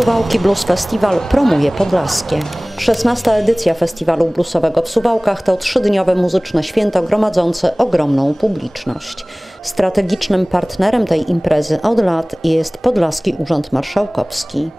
Suwałki Blues Festival promuje Podlaskie. 16. edycja festiwalu bluesowego w Suwałkach to trzydniowe muzyczne święto gromadzące ogromną publiczność. Strategicznym partnerem tej imprezy od lat jest Podlaski Urząd Marszałkowski.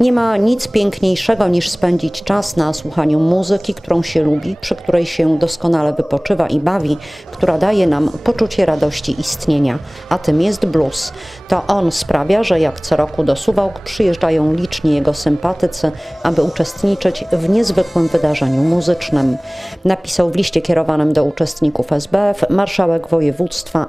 Nie ma nic piękniejszego niż spędzić czas na słuchaniu muzyki, którą się lubi, przy której się doskonale wypoczywa i bawi, która daje nam poczucie radości istnienia, a tym jest blues. To on sprawia, że jak co roku do Suwałk przyjeżdżają liczni jego sympatycy, aby uczestniczyć w niezwykłym wydarzeniu muzycznym. Napisał w liście kierowanym do uczestników SBF marszałek województwa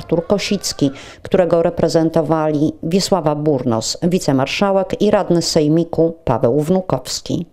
Artur Kosicki, którego reprezentowali Wiesława Burnos, wicemarszałek i radny sejmiku Paweł Wnukowski.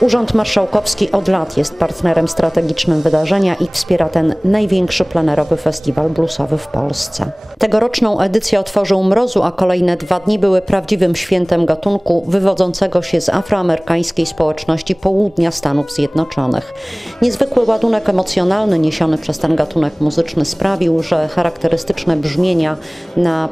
Urząd Marszałkowski od lat jest partnerem strategicznym wydarzenia i wspiera ten największy plenerowy festiwal bluesowy w Polsce. Tegoroczną edycję otworzył Mrozu, a kolejne dwa dni były prawdziwym świętem gatunku wywodzącego się z afroamerykańskiej społeczności południa Stanów Zjednoczonych. Niezwykły ładunek emocjonalny niesiony przez ten gatunek muzyczny sprawił, że charakterystyczne brzmienia na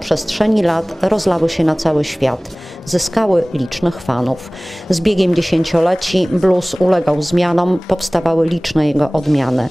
przestrzeni lat rozlały się na cały świat. Zyskały licznych fanów. Z biegiem dziesięcioleci blues ulegał zmianom, powstawały liczne jego odmiany.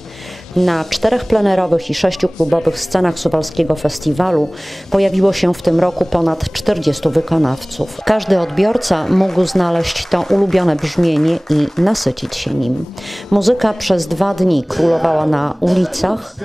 Na czterech plenerowych i sześciu klubowych scenach Suwalskiego Festiwalu pojawiło się w tym roku ponad 40 wykonawców. Każdy odbiorca mógł znaleźć to ulubione brzmienie i nasycić się nim. Muzyka przez dwa dni królowała na ulicach,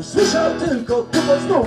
Usłyszał tylko znów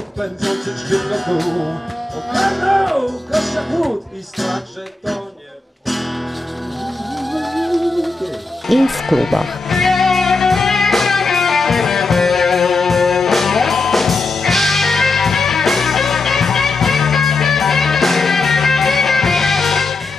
Ogarnął kościa chłód i strach, to nie i w klubach.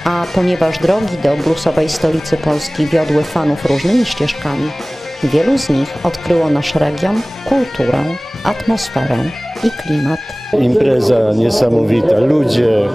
A ponieważ drogi do bluesowej stolicy Polski wiodły fanów różnymi ścieżkami, wielu z nich odkryło nasz region, kulturę, atmosferę i klimat. Impreza niesamowita, ludzie.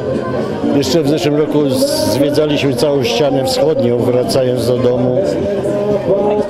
Jeszcze w zeszłym roku zwiedzaliśmy całą ścianę wschodnią, wracając do domu.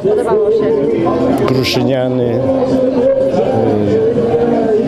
Podobało się. Kruszyniany,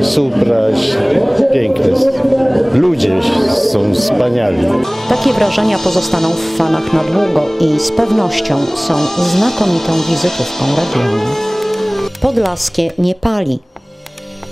y, Supraś, piękne. Ludzie są wspaniali. Takie wrażenia pozostaną w fanach na długo i z pewnością są znakomitą wizytówką regionu. Podlaskie nie pali.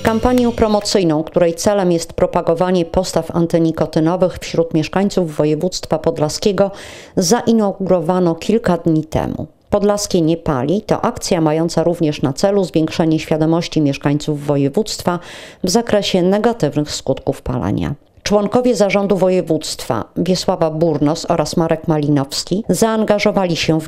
Kampanię promocyjną, której celem jest propagowanie postaw antynikotynowych wśród mieszkańców województwa podlaskiego, zainaugurowano kilka dni temu. Podlaskie nie pali to akcja mająca również na celu zwiększenie świadomości mieszkańców województwa w zakresie negatywnych skutków palenia. Członkowie zarządu województwa Wiesława Burnos oraz Marek Malinowski zaangażowali się w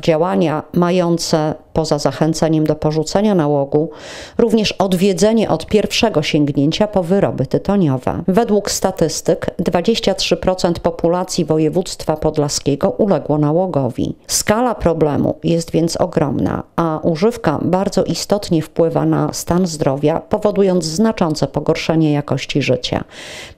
działania mające poza zachęceniem do porzucenia nałogu, również odwiedzenie od pierwszego sięgnięcia po wyroby tytoniowe. Według statystyk 23% populacji województwa podlaskiego uległo nałogowi. Skala problemu jest więc ogromna, a używka bardzo istotnie wpływa na stan zdrowia, powodując znaczące pogorszenie jakości życia.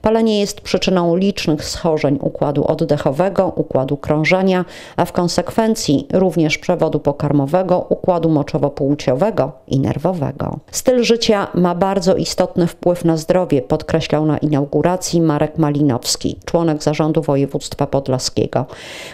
Palenie jest przyczyną licznych schorzeń układu oddechowego, układu krążenia, a w konsekwencji również przewodu pokarmowego, układu moczowo-płciowego i nerwowego. Styl życia ma bardzo istotny wpływ na zdrowie, podkreślał na inauguracji Marek Malinowski, członek zarządu województwa podlaskiego.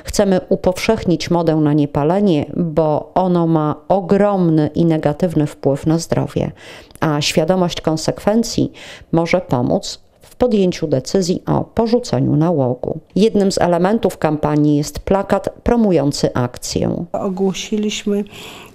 Chcemy upowszechnić modę na niepalenie, bo ono ma ogromny i negatywny wpływ na zdrowie, a świadomość konsekwencji może pomóc podjęciu decyzji o porzuceniu nałogu. Jednym z elementów kampanii jest plakat promujący akcję. Ogłosiliśmy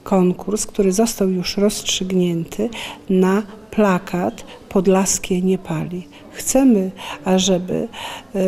konkurs, który został już rozstrzygnięty na plakat Podlaskie nie pali. Chcemy, ażeby e,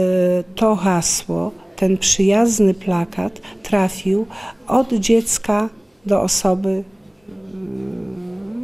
to hasło, ten przyjazny plakat trafił od dziecka do osoby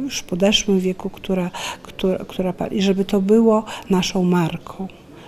już podeszłym wieku, która, która, która pali, żeby to było naszą marką,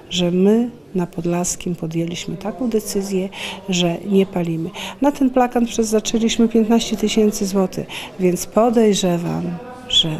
że my na Podlaskim podjęliśmy taką decyzję, że nie palimy. Na ten plakat przeznaczyliśmy 15 tysięcy złotych, więc podejrzewam, że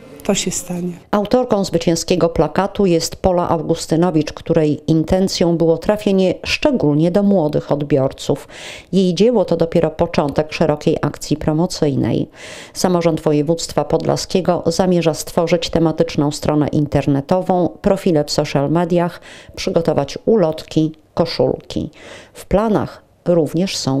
to się stanie. Autorką zwycięskiego plakatu jest Pola Augustynowicz, której intencją było trafienie szczególnie do młodych odbiorców. Jej dzieło to dopiero początek szerokiej akcji promocyjnej. Samorząd Województwa Podlaskiego zamierza stworzyć tematyczną stronę internetową, profile w social mediach, przygotować ulotki, koszulki. W planach również są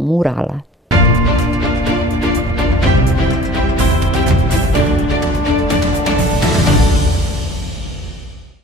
murale.